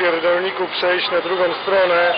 pierdolniku przejść na drugą stronę.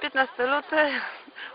15 luty,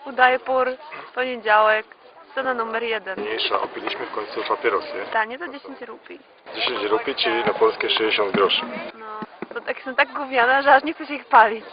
udaje pór, poniedziałek, scena numer jeden. Mniejsza, opiliśmy w końcu papierosy. Tanie to 10 rupii. 10 rupii, czyli na polskie 60 groszy. No, bo tak są tak gówniane, że aż nie chce się ich palić.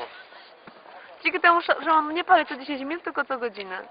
Dzięki temu, że on nie pali co 10 minut, tylko co godzinę.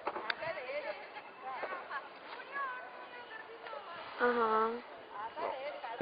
Aha.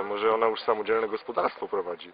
Może ona już samodzielne gospodarstwo prowadzi.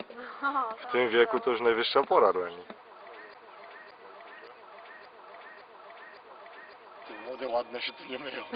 W tym wieku to już najwyższa pora dla niej. Ty młode, ładne się tu nie myją.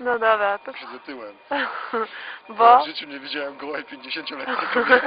No dobra, to... Siedzę tyłem. Bo... W życiu nie widziałem gołej 50-letniej kobiety.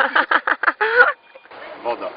Woda.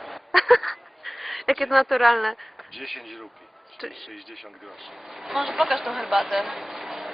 Jakie to naturalne. 10 rupii, czyli 60 groszy. Może pokaż tą herbatę.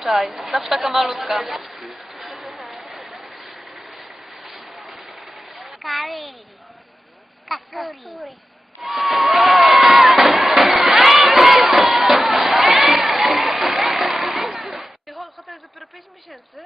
Czaj, zawsze taka malutka. Kari. Kasuri. Hotel dopiero 5 miesięcy,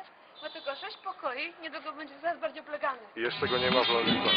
ma tylko 6 pokoi, niedługo będzie coraz bardziej oblegany. Jeszcze go nie ma w Londynie.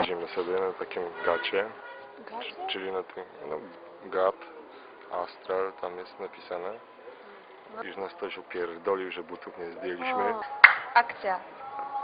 Siedzimy sobie na takim gacie, czyli na tym, no, gat, astral, tam jest napisane. Już nas ktoś upierdolił, że butów nie zdjęliśmy. Akcja.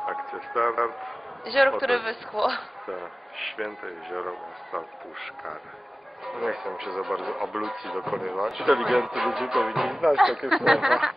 Akcja start. Jezioro, Potem- które wyschło. Tak, święte jezioro start Puszkar. Nie chcę się za bardzo ablucji dokonywać. Inteligentni ludzie powinni znać takie słowa.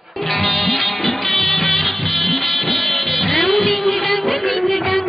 Ding.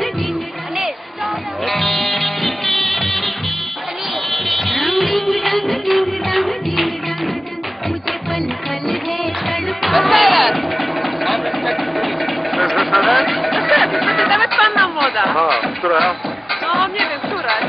Nawet panna młoda. Aha, która? No nie wiem, któraś.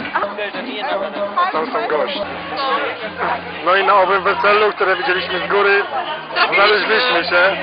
Tam są goście. no. I na owym weselu, które widzieliśmy z góry, znaleźliśmy się.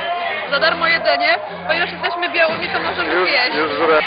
Za darmo jedzenie, ponieważ jesteśmy białymi, to możemy Już, jeść. już żre.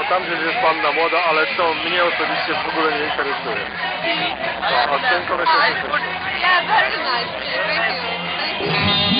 O tam gdzieś jest panna młoda, ale to mnie osobiście w ogóle nie interesuje. No, a ten koleś jest. Yeah, very nice. Thank you. Thank you.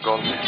Agonty.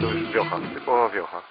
To, już wiocha, wiocha.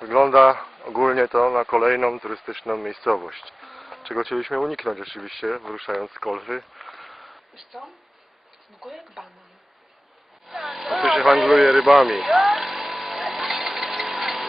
Wygląda ogólnie to na kolejną turystyczną miejscowość. Czego chcieliśmy uniknąć oczywiście, wyruszając z Kolwy. Wiesz co? Smakuje jak banan. Tu się handluje rybami.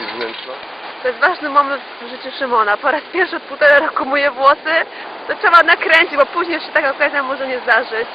I wnętrzna. To jest ważny moment w życiu Szymona. Po raz pierwszy od półtora roku myje włosy. To trzeba nakręcić, bo później jeszcze taka okazja może nie zdarzyć.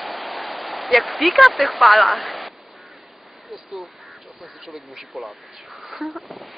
Jak fika w tych falach. Po prostu czasem człowiek musi polatać.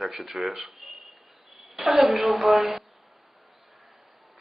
Jak się czujesz? Ale brzuch boli.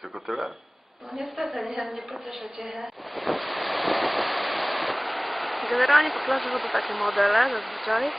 Tylko tyle? No niestety, nie, nie pocieszę cię. Generalnie po plaży chodzą takie modele zazwyczaj.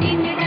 ding.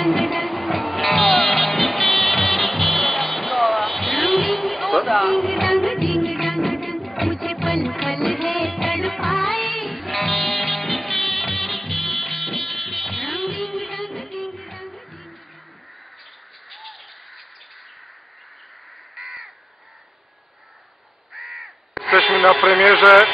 Jesteśmy na premierze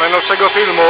najnowszego filmu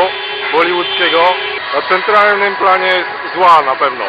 bollywoodzkiego. Na centralnym planie jest zła na pewno.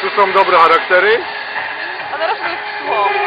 Tu są dobre charaktery. A teraz to jest tło.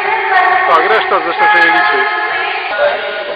Tak, reszta zresztą się nie liczy.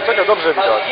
Czekaj, dobrze widać.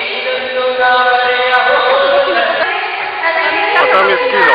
A tam jest kino.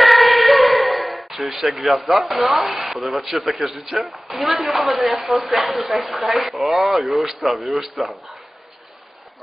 Czujesz się jak gwiazda? No, Podoba Ci się takie życie? nie ma takiego powodzenia w Polsce jak tutaj, słuchaj. O, już tam, już tam.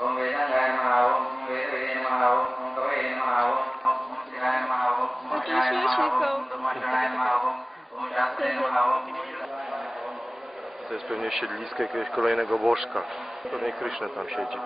Om Vedanaye To jest pewnie siedlisko jakiegoś kolejnego bożka. Pewnie Krishna tam siedzi.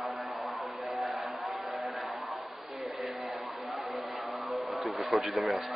I tu wychodzi do miasta.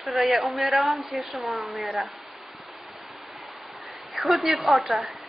Wczoraj ja umierałam, dzisiaj Szymon umiera. Chudnie w oczach.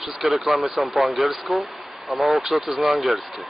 Wszystkie reklamy są po angielsku, a mało kto to zna angielski.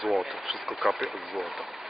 Złoto, wszystko kapie od złota.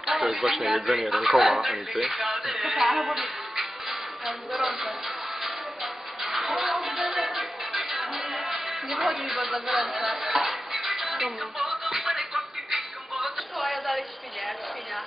To jest właśnie jedzenie rękoma Anity. Nie wychodzi mi bardzo gorąco. O, ja dalej świnię, jak świnia.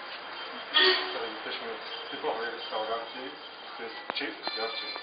Jesteśmy w typowej restauracji. To jest chip? Ja chip.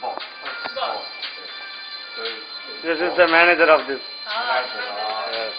Bo. To jest... This is the manager of this. Yes.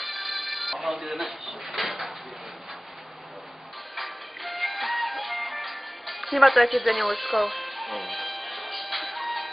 Nie ma to jak jedzenie łyżką.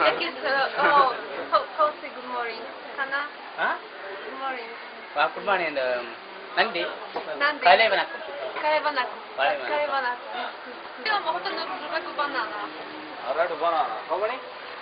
Jak jest, e, o, say good morning? Hanna? Huh? Good morning. Uh, good morning. Um, Nandi. Nandi. Kale Vanakkam. Karewanaku. Karewanaku. Karewanaku. Ja mam ochotę na różowego banana. Banana. How many?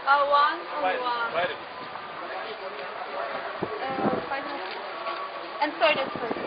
A one, only one. Uh, five minutes. And third is first.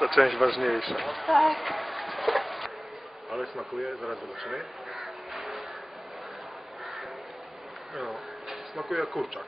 To część ważniejsza. Tak. Ale smakuje, zaraz zobaczymy. No, smakuje jak kurczak.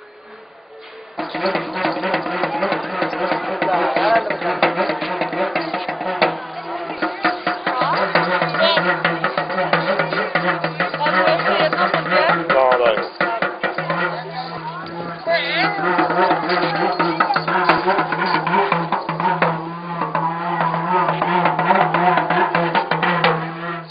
Albo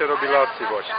się robi lacji właśnie.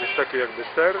Jest taki jakby ser,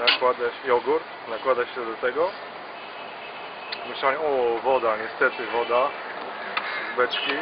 nakładasz jogurt, nakładasz się do tego. Mieszanie, o woda, niestety woda z beczki.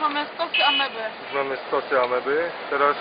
Mamy stosy ameby. Mamy stosy ameby, teraz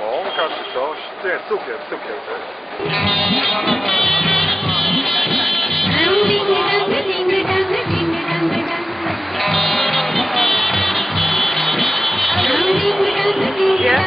mąka czy coś, nie, cukier, cukier też. Ram ludzie.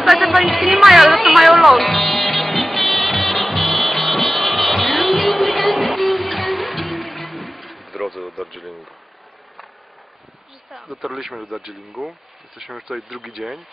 Tutaj te paniczki nie mają, ale to mają ląd. W drodze do Darjeelingu. Dotarliśmy do Darjeelingu. Jesteśmy już tutaj drugi dzień.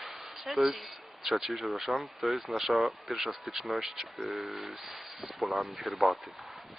To jest trzeci, przepraszam. To jest nasza pierwsza styczność yy, z polami herbaty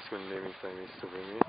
słynnymi tutaj miejscowymi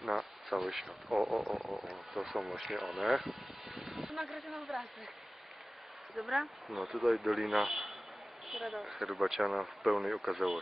na cały świat. O, o, o, o, o, to są właśnie one. Nagracie na obrazek. Dobra? No tutaj dolina Radość. herbaciana w pełnej okazałości.